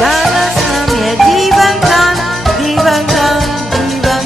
Danas nam je divan dan, divan divan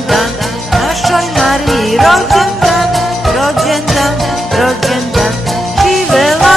Našoj Mariji rođen dan, rođen dan, rođen dan Živela,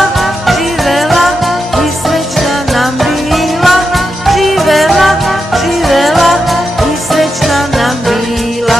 živela i srećna nam bila. Živela, živela i srećna nam bila.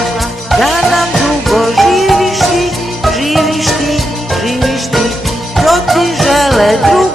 Da nam dugo živiš ti, živiš ti, živiš ti. To žele drugi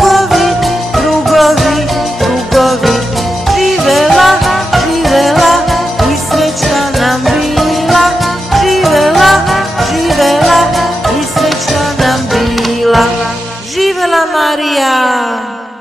¡Viva la María!